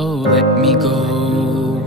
Oh, let me go.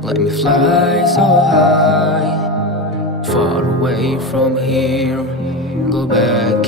Let me fly so high. Far away from here. Go back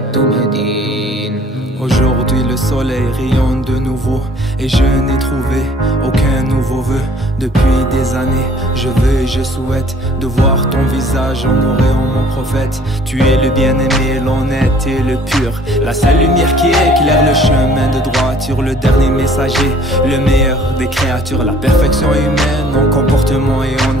to Medine. Aujourd'hui le soleil rayonne de nouveau et je n'ai trouvé aucun nouveau vœu depuis des années. Je veux et je souhaite de voir ton visage honoré en mon prophète. Tu es le bien-aimé, l'honnête et le pur. La seule lumière qui éclaire le chemin de droiture, le dernier messager, le meilleur des créatures. La perfection humaine en comportement et en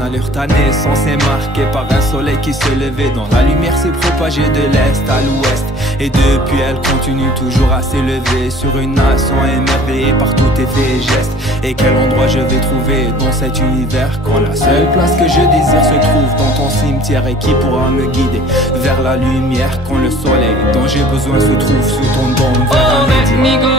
allure. Ta naissance est marquée par un soleil qui se levait dans la lumière s'est propagée de l'est à l'ouest. Et depuis elle continue toujours à s'élever sur une nation émerveillée par tous tes faits et gestes. Et quel endroit je vais trouver dans cet univers quand la seule place que je désire se trouve dans ton cimetière et qui pourra me guider vers la lumière quand le soleil dont j'ai besoin se trouve sous ton dôme vers un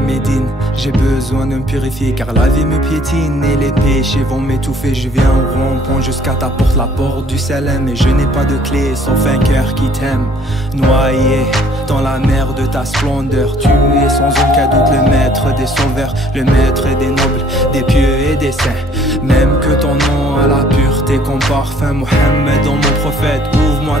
À j'ai besoin de me purifier car la vie me piétine et les péchés vont m'étouffer. Je viens au rond-point jusqu'à ta porte, la porte du Salem et je n'ai pas de clé sauf un cœur qui t'aime. Noyé dans la mer de ta splendeur, tu es sans aucun doute le maître des sauveurs, le maître des nobles, des pieux et des saints. Même que ton nom a la pureté comme parfum, Mohammed, dans mon prophète, ouvre-moi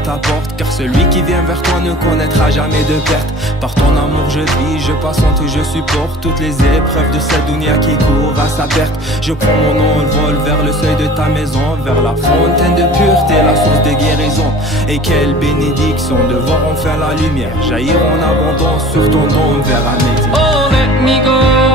ta porte car celui qui vient vers toi ne connaîtra jamais de perte. Par ton amour je vis, je patiente et je supporte toutes les épreuves de cette dunia qui court à sa perte. Je prends mon envol vers le seuil de ta maison, vers la fontaine de pureté, la source de guérison. Et quelle bénédiction de voir enfin la lumière jaillir en abondance sur ton dôme vers Amédie. Oh.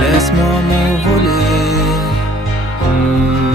Laisse-moi m'envoler. Hmm.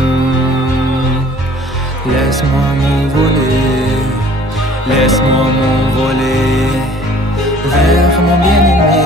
Laisse-moi m'envoler. Laisse-moi m'envoler vers mon bien-aimé.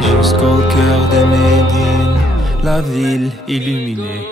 Jusqu'au cœur de Médine, la ville illuminée.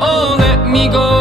Oh, let me go.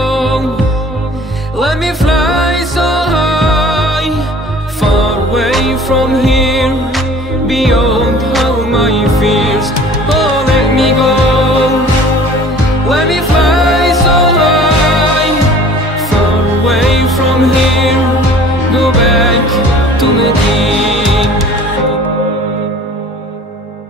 here Beyond all my fears. Oh, let me go. Let me fly so high Far away from here. Go back to the deep.